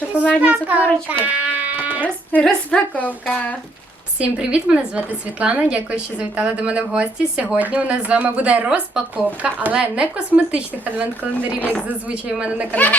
шоколадні цукорочки. Роз, розпаковка. Всім привіт! Мене звати Світлана. Дякую, що завітали до мене в гості. Сьогодні у нас з вами буде розпаковка, але не косметичних адвент-календарів, як зазвичай у мене на каналі,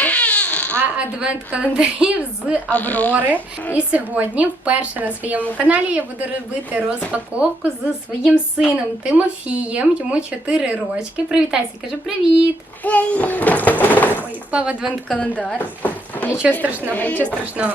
а адвент-календарів з Аврори. І сьогодні, вперше на своєму каналі, я буду робити розпаковку з своїм сином Тимофієм. Йому 4 рочки. Привітайся, каже привіт! Ой, впав адвент-календар. Нічого страшного, нічого страшного.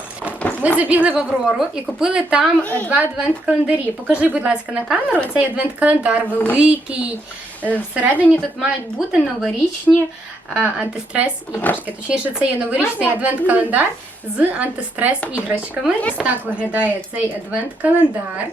Ми забігли в Аврору і купили там е, два адвент-календарі. Покажи, будь ласка, на камеру. Цей адвент-календар великий. Е, Всередині тут мають бути новорічні антистрес іграшки. Точніше, це є новорічний адвент-календар з антистрес іграшками. Ось так виглядає цей адвент-календар.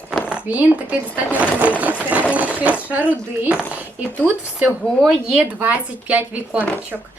Він такий достатньо великий, всередині щось шарудить. І тут всього є 25 віконечок.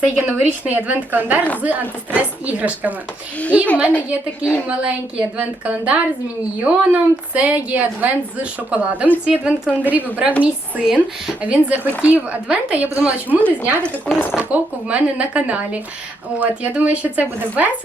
Це є новорічний адвент-календар з антистрес іграшками. І в мене є такий маленький адвент-календар з міньйоном. Це є адвент з шоколадом. Ці адвент-календарі вибрав мій син. Він захотів адвента. Я подумала, чому не зняти таку розпаковку в мене на каналі. От я думаю, що це буде весело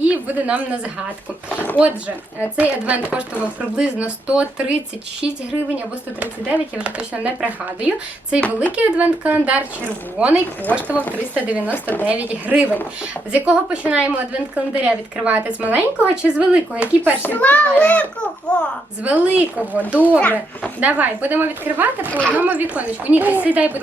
і буде нам на згадку. Отже, е, цей адвент коштував приблизно 136 гривень або 139, я вже точно не пригадую. Цей великий адвент-календар червоний коштував 399 гривень. З якого починаємо адвент-календаря відкривати? З маленького чи з великого? Який перший відкриваємо? Кого? З великого, добре. Давай, будемо відкривати по одному віконечку. Ні, ти сідай, будь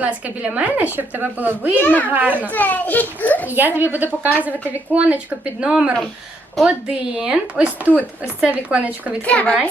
ласка, біля мене, щоб тебе було видно гарно. І я тобі буду показувати віконечко під номером один. Ось тут, ось це віконечко відкривай.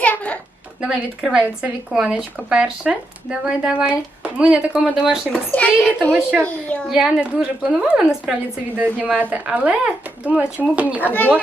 Давай відкривай це віконечко перше. Давай, давай. Ми на такому домашньому стилі, тому що я не дуже планувала насправді це відео знімати, але думала, чому б і ні. Ого,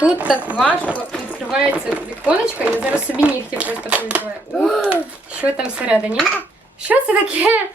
тут так важко відкривається віконечко, я зараз собі нігті просто повідриваю. Ух, що там всередині? Що це таке?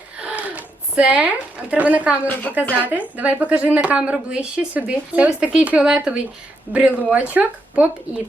Це треба на камеру показати. Давай покажи на камеру ближче сюди. Це ось такий фіолетовий брілочок Pop-It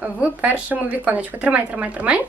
в першому віконечку. Тримай, тримай, тримай.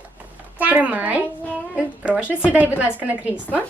Тримай. Прошу, сідай, будь ласка, на крісло.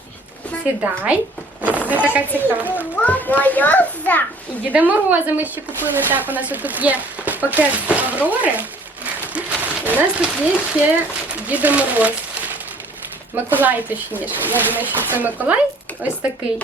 Сідай. Це така цікава. І Діда Мороза ми ще купили. Так, у нас тут є пакет Аврори. У нас тут є ще Дідо Мороз. Миколай, точніше. Я думаю, що це Миколай. Ось такий.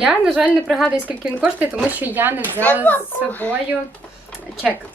Я, на жаль, не пригадую, скільки він коштує, тому що я не взяла з собою чек.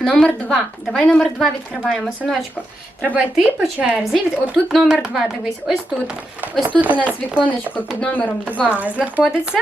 Номер два. Давай номер два відкриваємо, синочку. Треба йти по черзі. Отут номер два, дивись, ось тут. Ось тут у нас віконечко під номером 2 знаходиться.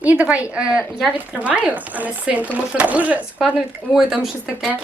І давай е, я відкриваю, а не син, тому що дуже складно відкривати. Ой, там щось таке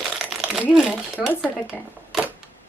дивне. Що це таке?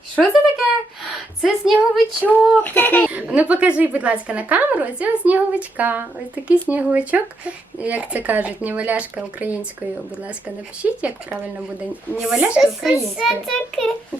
Що це таке? Це сніговичок такий. Ну покажи, будь ласка, на камеру цього сніговичка. Ось такий сніговичок, як це кажуть, нівеляшка українською. Будь ласка, напишіть, як правильно буде нівеляшка українською.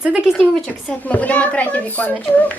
Це такий сніговичок. Сядь, ми будемо третє віконечко.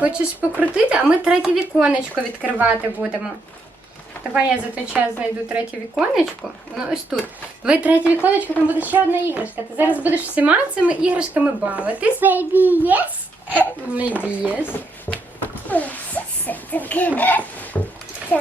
Хочеш покрутити, а ми третє віконечко відкривати будемо. Давай я за той час знайду третє віконечко. Воно ось тут. Давай третє віконечко, там буде ще одна іграшка. Ти зараз будеш всіма цими іграшками бавитись. Baby, yes? Maybe yes.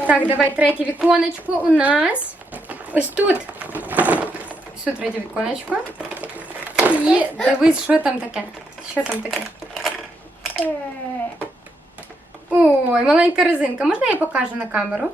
Так, давай третє віконечко у нас. Ось тут. Ось тут третє віконечко. І дивись, що там таке. Що там таке? Ой, маленька резинка. Можна я покажу на камеру?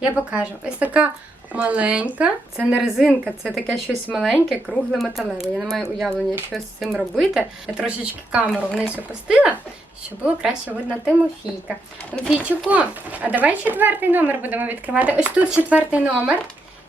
Я покажу. Ось така маленька. Це не резинка, це таке щось маленьке, кругле металеве. Я не маю уявлення, що з цим робити. Я трошечки камеру вниз опустила, щоб було краще видно Тимофійка. Тимофійчику, а давай четвертий номер будемо відкривати. Ось тут четвертий номер.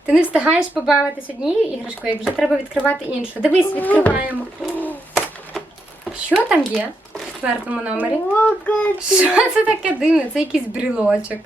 Ти не встигаєш побавитись однією іграшкою, як вже треба відкривати іншу. Дивись, відкриваємо. Що там є в четвертому номері? Що це таке дивне? Це якийсь брілочок.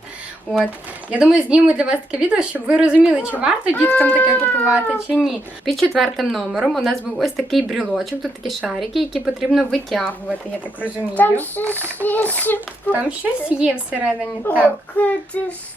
От. Я думаю, зніму для вас таке відео, щоб ви розуміли, чи варто діткам таке купувати, чи ні. Під четвертим номером у нас був ось такий брілочок, тут такі шарики, які потрібно витягувати, я так розумію. Там щось є Там щось є всередині. Так.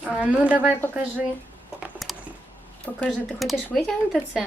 А ну давай покажи. Покажи, ти хочеш витягнути це?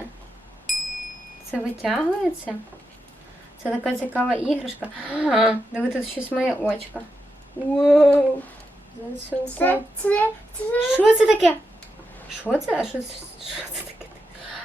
Це витягується? Це така цікава іграшка. А, диви, тут щось моє очко. Вау! Це, це, це. Що це таке? Що це? А що, це- що це таке?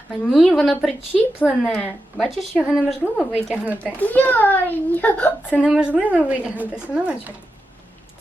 А ні, воно причіплене. Бачиш, його неможливо витягнути. Йой. Це неможливо витягнути, синочок.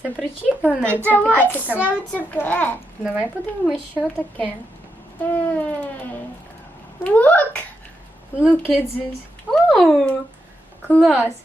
Це причіплене. Це Давай таке. Давай подивимось, що таке. Look. Look at this. О, клас!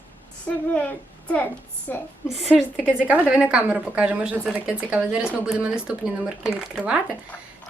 Це це ж таке цікаве. Давай на камеру покажемо, що це таке цікаве. Зараз ми будемо наступні номерки відкривати.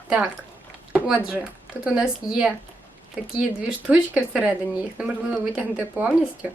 Так, отже, тут у нас є такі дві штучки всередині. Їх неможливо витягнути повністю,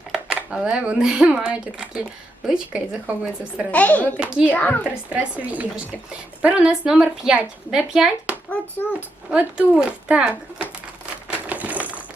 але вони мають такі личка і заховуються всередині. Ну, такі антистресові іграшки. Тепер у нас номер 5. Де 5? Отут. Отут, так.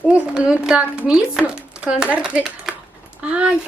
Ух, ну так, міцно. Календар 5. Ай!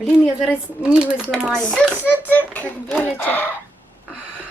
Блін, я зараз ніготь зламаю. Що це таке? Так боляче.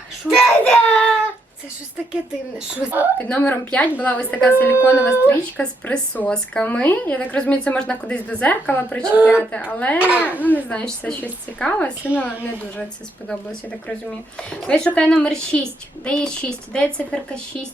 Що це? Щось таке дивне. Що це? Під номером 5 була ось така силіконова стрічка з присосками. Я так розумію, це можна кудись до зеркала причепляти, але ну не знаю, чи це щось цікаве. Сину не дуже це сподобалося, я так розумію. Я шукаю номер 6. Де є 6? Де є циферка 6?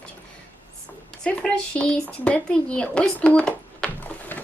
Цифра 6. Де ти є? Ось тут.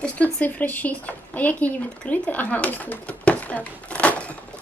Ось тут цифра 6. А як її відкрити? Ага, ось тут. Ось так.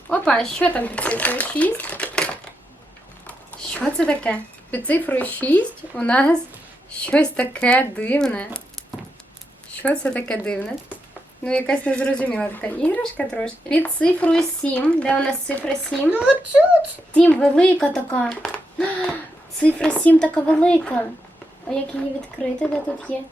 Опа, що там під цифрою 6? Що це таке? Під цифрою 6 у нас щось таке дивне. Що це таке дивне? Ну, якась незрозуміла така іграшка трошки. Під цифрою 7. Де у нас цифра 7? Ну тут. 7 велика така. Цифра 7 така велика. А як її відкрити? Де тут є?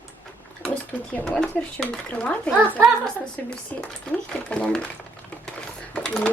Ось тут є отвір, щоб відкривати. Я зараз на собі всі нігті поломлю.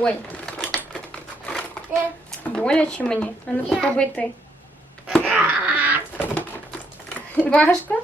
Ой, боляче мені. А ну попробуй ти. Важко?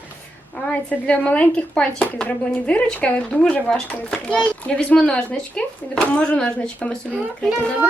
Ай, це для маленьких пальчиків зроблені дирочки, але дуже важко відкривати. Я візьму ножнички і допоможу ножничками собі відкрити. Добре?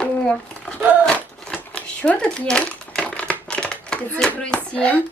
О, що тут є? Під цифрою 7.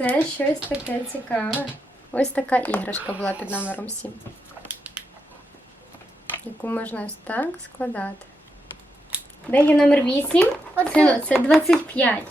Це щось таке цікаве. Ось така іграшка була під номером 7. Яку можна ось так складати. Де є номер 8? Оце. Сину, це 25.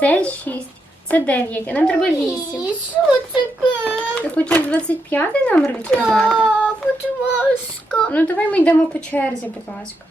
Це 6. Це 9. А нам треба 8. І що таке? Ти хочеш 25 номер відкривати? А, будь ласка. Ну давай ми йдемо по черзі, будь ласка.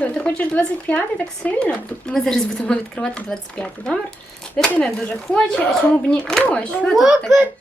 Що, ти хочеш 25 так сильно? Ми зараз будемо відкривати 25 номер. Дитина дуже хоче, а чому б ні? О, що тут таке?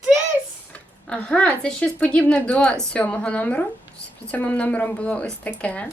Ага, це щось подібне до сьомого номеру. Під сьомим номером було ось таке.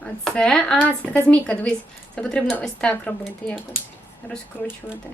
А це. А, це така змійка, дивись. Це потрібно ось так робити якось. Розкручувати.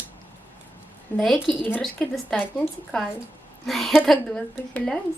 Деякі іграшки достатньо цікаві. Я так до вас прихиляюсь,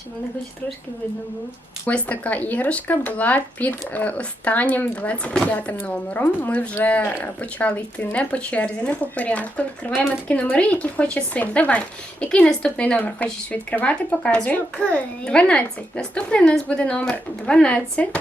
щоб вони хоч трошки видно було. Ось така іграшка була під е, останнім 25 номером. Ми вже е, почали йти не по черзі, не по порядку. Відкриваємо такі номери, які хоче син. Давай. Який наступний номер хочеш відкривати? Показуй. Окей. 12. Наступний у нас буде номер 12.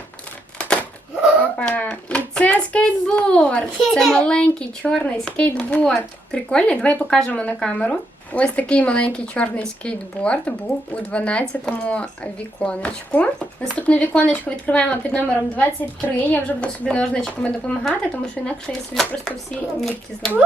Опа. І це скейтборд. Це маленький чорний скейтборд. Прикольний. Давай покажемо на камеру. Ось такий маленький чорний скейтборд був у 12-му віконечку. Наступне віконечко відкриваємо під номером 23. Я вже буду собі ножничками допомагати, тому що інакше я собі просто всі нігті зламаю.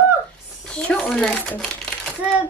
Що у нас тут? Так.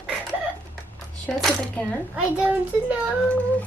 Що це таке? I don't know.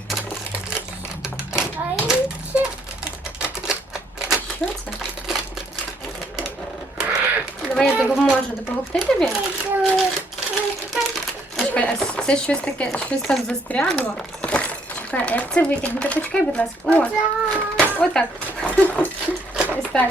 Що це? Давай я допоможу. Допомогти тобі? Чекай, а це щось таке, щось там застрягло. Чекай, як це витягнути? Почекай, будь ласка. О, отак. Ось так.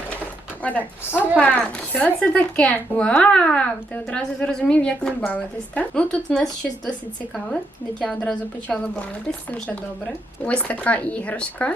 Отак. Опа! Що це таке? Вау! Ти одразу зрозумів, як ним бавитись, так? Ну тут у нас щось досить цікаве. Дитя одразу почало бавитись, це вже добре. Ось така іграшка.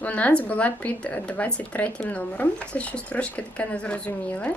У нас була під 23 номером. Це щось трошки таке незрозуміле.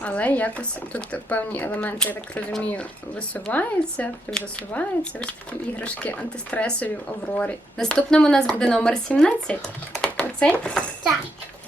Але якось тут певні елементи, я так розумію, висуваються, потім засуваються. Ось такі іграшки антистресові в Аврорі. Наступним у нас буде номер 17. Оцей. Так.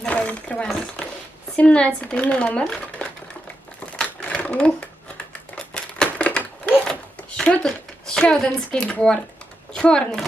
Давай відкриваємо. 17 номер. Ух. Що тут? Ще один скейтборд. Чорний.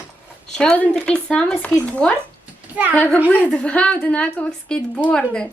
Ще один такий самий скейтборд? Так. Тебе буде два одинакових скейтборди.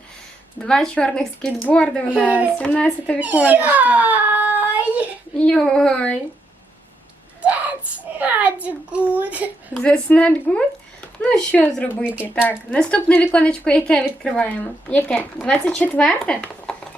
Два чорних скейтборди у нас, 17 віконечко. Ай, Йой. that's not good. That's not good? Ну, що зробити? Так, наступне віконечко, яке відкриваємо? Яке? 24?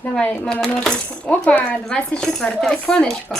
Давай, мама, ножичку. Опа, 24 віконечко.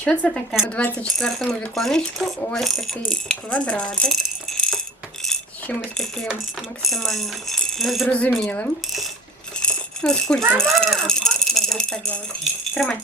Що це таке? У 24 віконечку ось такий квадратик. Чимось таким максимально незрозумілим. Ну, з. Тримай.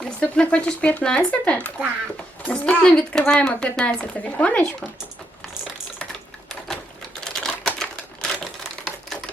Наступне хочеш 15? Так. Наступним відкриваємо 15 віконечко.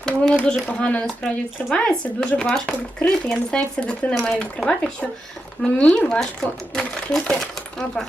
Ну, воно дуже погано насправді відкривається, дуже важко відкрити. Я не знаю, як це дитина має відкривати, якщо мені важко відкрити. Опа.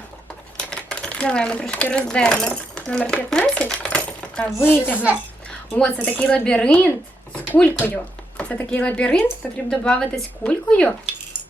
Давай ми трошки роздерли. Номер 15. А, витягну. О, це такий лабіринт з кулькою. Це такий лабіринт, потрібно додати з кулькою.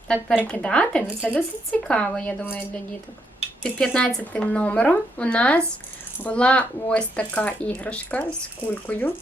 Так перекидати. Ну це досить цікаво, я думаю, для діток. Під 15 номером у нас була ось така іграшка з кулькою.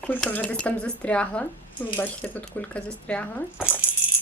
Кулька вже десь там застрягла. Ви бачите, тут кулька застрягла.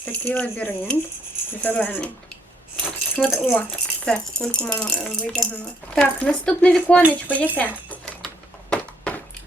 Такий лабіринт. Зелений. Чому О, все, кульку мама е, витягнула. Так, наступне віконечко яке?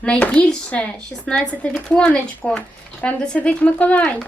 Найбільше 16 віконечко. Там, де сидить Миколай.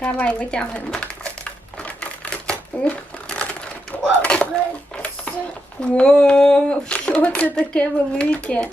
Давай, витягуємо. Ух. Що це таке велике?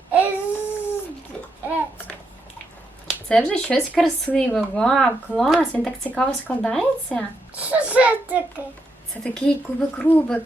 Це вже щось красиве. Вау, клас! Він так цікаво складається. Що це таке? Це такий кубик-рубик.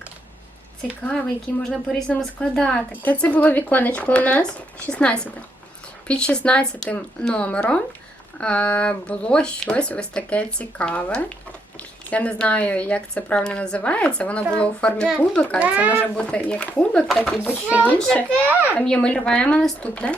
Цікавий, який можна по-різному складати. Та це було віконечко у нас 16. Під 16 номером е, було щось ось таке цікаве. Я не знаю, як це правильно називається. Воно було у формі кубика. Це може бути як кубик, так і будь-що інше. Там є ми рваємо наступне.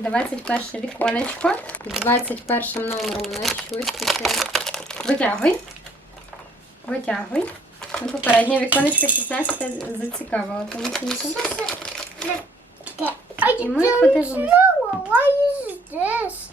21 віконечко. Під 21 номером у нас щось таке. Витягуй. Витягуй. Ну, попереднє віконечко 16 зацікавило тому Що І ми this?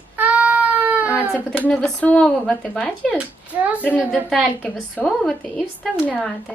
А, це потрібно висовувати, бачиш? Потрібно детальки висовувати і вставляти.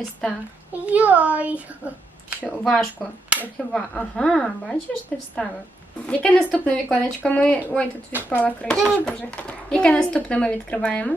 Ось так. Йой. Що важко. Трохи ва. Ага, бачиш, ти вставив. Яке наступне віконечко? Ми. Ой, тут відпала кришечка вже. Яке наступне ми відкриваємо?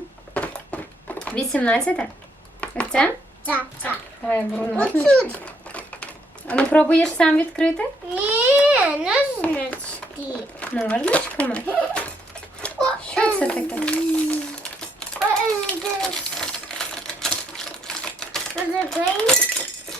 18? Оце? Так, так. Давай беру. Отут. А ну пробуєш сам відкрити? Ні, ножнички. Ножничками? Що це таке?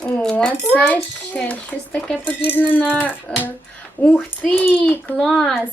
О, це ще щось таке подібне на. е, Ух ти! Клас!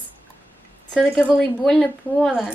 Це таке волейбольне поле.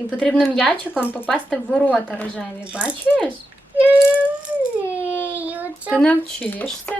І потрібно м'ячиком попасти в ворота рожеві, бачиш? Ти навчишся.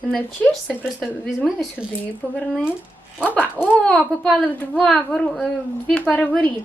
Ти навчишся, просто візьми і сюди і поверни. Опа! О, попали в два вору- е, в дві пари воріт.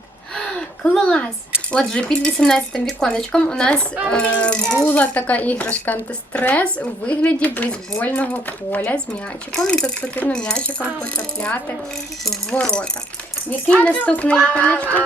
Клас! Отже, під 18 віконечком у нас е, була така іграшка антистрес у вигляді бейсбольного поля з м'ячиком. І тут потрібно м'ячиком потрапляти в ворота. Який наступний віконечко?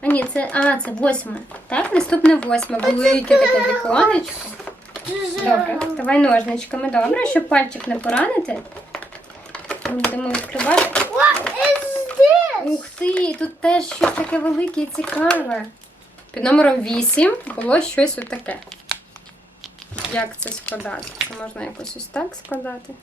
А ні, це, а, це восьме. Так, наступне восьме. Велике таке віконечко. Добре, давай ножничками, добре, щоб пальчик не поранити. Ми будемо відкривати. Ух ти, тут теж щось таке велике і цікаве. Під номером 8 було щось отаке. Як це складати? Це можна якось ось так складати.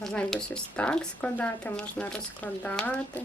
Можна якось ось так складати, можна розкладати.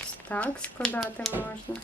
Ось так складати можна.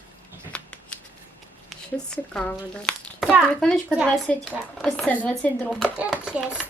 Щось цікаве досить. Так, Тобто віконечко 20. так. Ось це 22. That's just.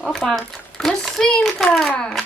Опа! Машинка!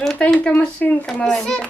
Жовтенька машинка маленька.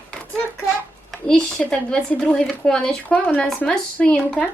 І ще так, 22 віконечко. У нас машинка.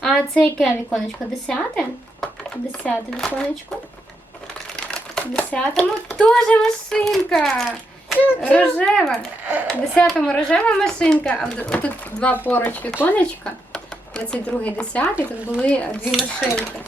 А це яке віконечко? Десяте? Десяте віконечко. В Десятому теж машинка. Рожева. В 10-му рожева машинка, а тут два поруч віконечка. 22 10 тут були дві машинки.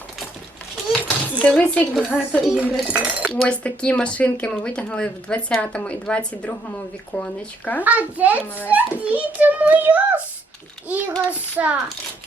Дивись, як багато іграшок. Ось такі машинки ми витягнули в 20-му і 22-му віконечка. А де це діти моя ігоса?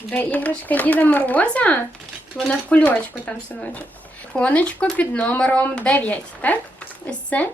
Де іграшка Діда Мороза? Вона в кульочку там синочок. Віконечко під номером 9, так? Ось це.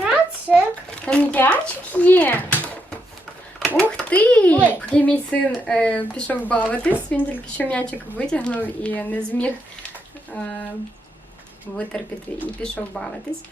Нацик. Там м'ячик є. Ух ти! Поки мій син е, пішов бавитись, він тільки що м'ячик витягнув і не зміг е, витерпіти і пішов бавитись.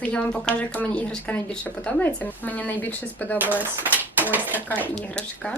То я вам покажу, яка мені іграшка найбільше подобається. Мені найбільше сподобалась ось така іграшка.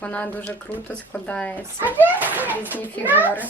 Вона дуже круто складається. в Різні фігури.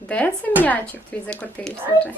Де це м'ячик твій закотився вже?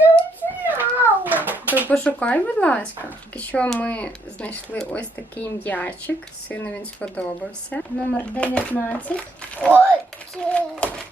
То пошукай, будь ласка. Що ми знайшли ось такий м'ячик. Сину він сподобався. Номер 19. Отже,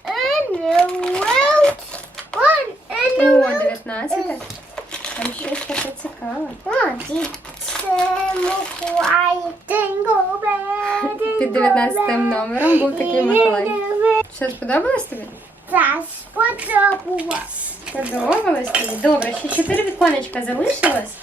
Енелет. Он О, 19. Там щось таке цікаве. Під 19 номером був такий Миколай. Що сподобалось тобі? Та сподобалось. Сподобалось тобі. Добре, ще 4 віконечка залишилось.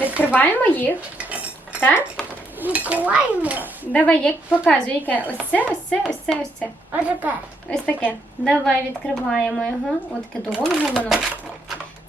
Відкриваємо їх. Так? Відкриваємо. Давай, як показуй, яке? Ось це, ось це, ось це, ось це. Отаке. Ось таке. Давай відкриваємо його. Ось таке довге воно.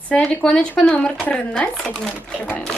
Це віконечко номер 13 ми відкриваємо.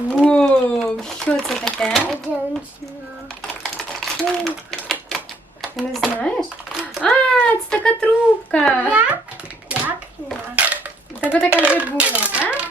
Воу, що це таке? Ти не знаєш? А, це така трубка. Як? Як? У тебе така вже була, так?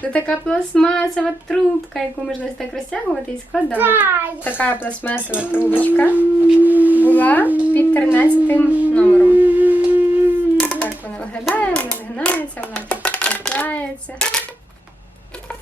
Це така пластмасова трубка, яку можна ось так розтягувати і складати. Дай. Така пластмасова трубочка була під 13 номером. Так вона виглядає, вона згинається, вона.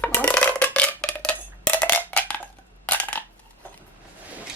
Оп.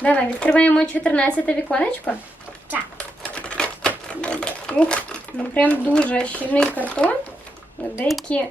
Давай, відкриваємо 14 віконечко. Ух, ну прям дуже щільний картон. Деякі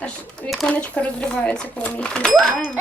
аж віконечка розриваються, коли ми їх відкриваємо.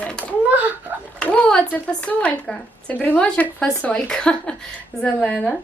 That? Wow. О, це фасолька. Це брілочок фасолька зелена.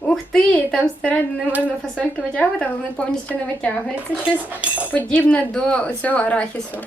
Ух ти, там всередині можна фасольки витягувати, але вони повністю не витягуються. Щось подібне до цього арахісу.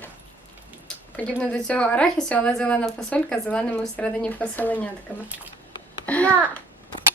Подібне до цього арахісу, але зелена фасолька з зеленими всередині фасоленятками.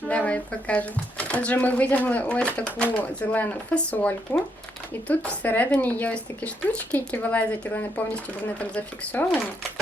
Давай покажу. Отже, ми витягли ось таку зелену фасольку. І тут всередині є ось такі штучки, які вилазять, але не повністю, бо вони там зафіксовані.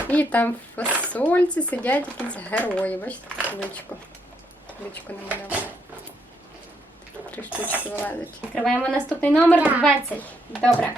І там в фасольці сидять якісь герої. Бачите, личко. Личко намалювали. Три штучки вилазять. Відкриваємо наступний номер 20. Добре.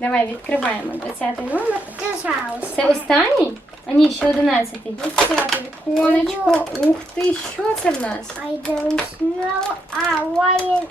Давай відкриваємо 20 номер. Це останній? А ні, ще 11. 20 віконечко. Ух ти, що це в нас? I don't know. Ah, why?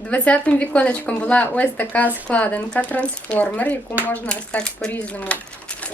20-м віконечком була ось така складинка трансформер, яку можна ось так по-різному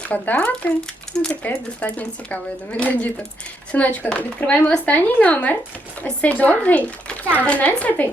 складати. Ну, таке достатньо цікаво, я думаю, для діток. Синочко, відкриваємо останній номер. Ось цей довгий. Так. 11-й.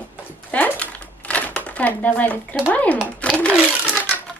Так? Так, давай відкриваємо. Як думаєш,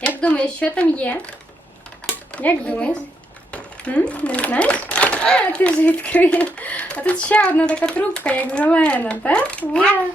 як думаєш, що там є? Як думаєш? М? Не знаєш? А, ти вже відкрив. А тут ще одна така трубка, як зелена, так? Вау.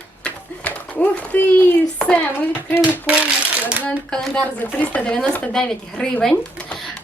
Ух ти, все, ми відкрили повністю адвент календар за 399 гривень.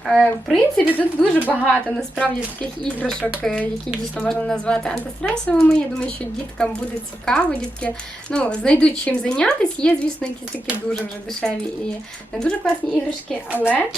Е, В принципі, тут дуже багато насправді таких іграшок, е, які дійсно можна назвати антистресовими. Я думаю, що діткам буде цікаво, дітки ну, знайдуть чим зайнятися. Є, звісно, якісь такі дуже вже дешеві і не дуже класні іграшки, але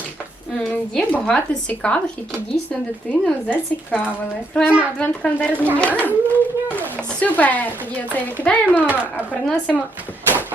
є багато цікавих, які дійсно дитину зацікавили. Відкриваємо адвент календар з. Супер! Тоді оцей викидаємо, переносимо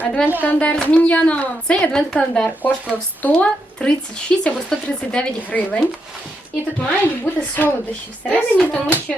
адвент-календар з міньйоном. Цей адвент-календар коштував 136 або 139 гривень. І тут мають бути солодощі всередині, тому що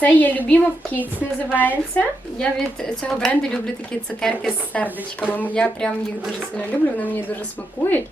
це є Любімов Kids називається. Я від цього бренду люблю такі цукерки з сердечками. Я прям їх дуже сильно люблю, вони мені дуже смакують.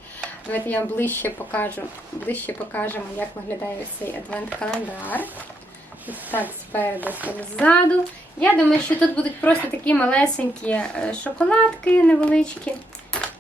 Давайте я ближче покажу, ближче покажемо, як виглядає цей адвент-календар. Ось так спереду, так ззаду. Я думаю, що тут будуть просто такі малесенькі е, шоколадки невеличкі.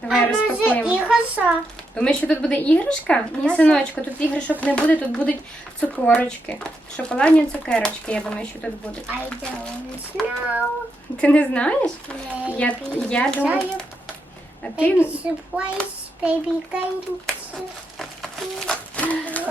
Давай А може розпакуємо. і коса. Думаєш, що тут буде іграшка? Ні, синочку, тут іграшок не буде, тут будуть цукорочки. Шоколадні цукерочки, я думаю, що тут будуть. I don't know. Ти не знаєш? Я- Maybe я думаю- Tell you А Baby surprise, baby.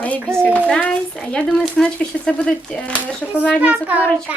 Maybe сюрприз. А я думаю, синочку, що це будуть е, шоколадні цукорочки.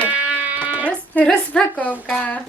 Роз, розпаковка.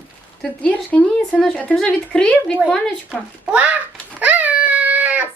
Тут Вірочка, Ні, синочку, а ти вже відкрив віконечко?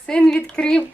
Син відкрив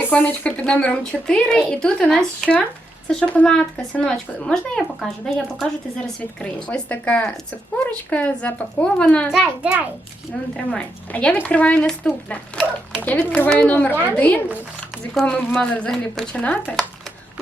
віконечко під номером 4. І тут у нас що? Це шоколадка, синочку. Можна я покажу? Да, я покажу, ти зараз відкриєш. Ось така цукорочка запакована. Дай, дай. Ну, тримай. А я відкриваю наступне. Так, я відкриваю номер один, з якого ми б мали взагалі починати.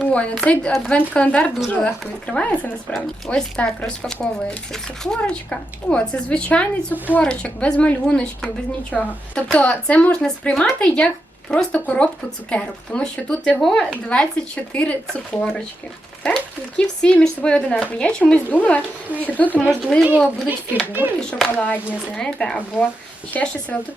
Ой, ну цей адвент-календар дуже легко відкривається насправді. Ось так розпаковується цукорочка. О, це звичайний цукорочок, без малюночків, без нічого. Тобто це можна сприймати як просто коробку цукерок, тому що тут його 24 цукорочки. Так? Які всі між собою одинакові. Я чомусь думала, що тут, можливо, будуть фігурки шоколадні, знаєте, або ще щось, але тут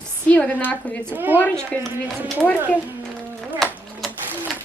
всі одинакові цукорочки, дві цукорки.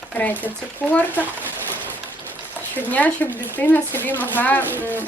Третя цукорка. Щодня, щоб дитина собі могла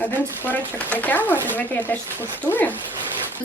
один цукорочок витягувати. Давайте я теж скуштую.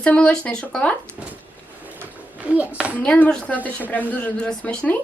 Це молочний шоколад. Yes. Я не можу сказати, що прям дуже-дуже смачний.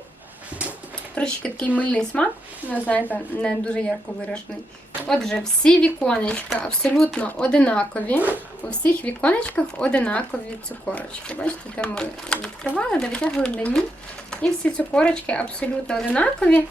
Трошечки такий мильний смак, ну, знаєте, не дуже ярко виражений. Отже, всі віконечка абсолютно одинакові. У всіх віконечках одинакові цукорочки. Бачите, де ми відкривали, де витягли де ні. І всі цукорочки абсолютно одинакові.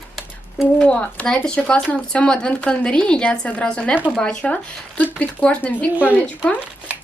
О, знаєте, що класно в цьому адвент-календарі, я це одразу не побачила. Тут під кожним віконечком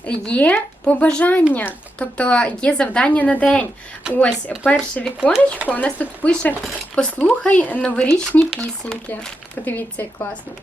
є побажання, тобто є завдання на день. Ось перше віконечко, у нас тут пише Послухай новорічні пісеньки. Подивіться, як класно.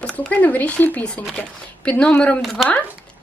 Послухай новорічні пісеньки. Під номером 2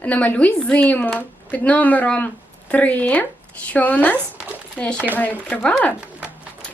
намалюй зиму. Під номером 3, що у нас? Я ще його відкривала.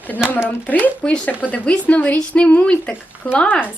Під номером 3 пише Подивись новорічний мультик. Клас!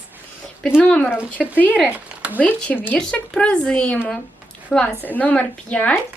Під номером 4 вивчи віршик про зиму. Клас. Номер 5.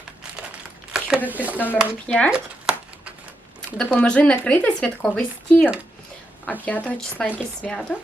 Що тут під номером 5? Допоможи накрити святковий стіл. А 5 числа якесь свято.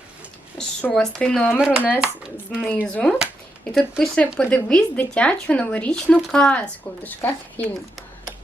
Шостий номер у нас знизу. І тут пише Подивись дитячу новорічну казку в дужках фільм.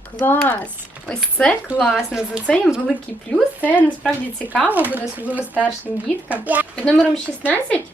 Клас! Ось це класно. За це їм великий плюс. Це насправді цікаво, буде особливо старшим діткам. Під номером 16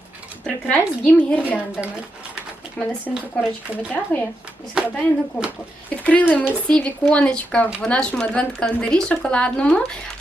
прикрась дім гірляндами. У мене син цукорочку витягує і складає на кубку. Відкрили ми всі віконечка в нашому адвент-календарі шоколадному.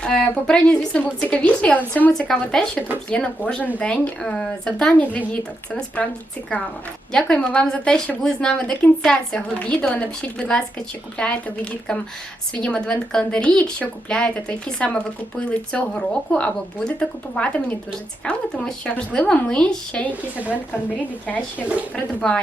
Е, Попередній, звісно, був цікавіший, але в цьому цікаво те, що тут є на кожен день е, завдання для діток. Це насправді цікаво. Дякуємо вам за те, що були з нами до кінця цього відео. Напишіть, будь ласка, чи купляєте ви діткам своїм адвент-календарі. Якщо купляєте, то які саме ви купили цього року або будете купувати. Мені дуже цікаво, тому що можливо ми ще якісь адвент-календарі дитячі придбаємо.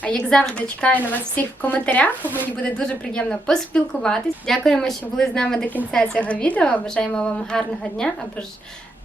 А як завжди, чекаю на вас всіх в коментарях. Мені буде дуже приємно поспілкуватись. Дякуємо, що були з нами до кінця цього відео. Бажаємо вам гарного дня або ж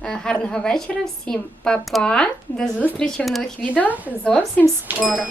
е, гарного вечора. Всім па-па! До зустрічі в нових відео зовсім скоро.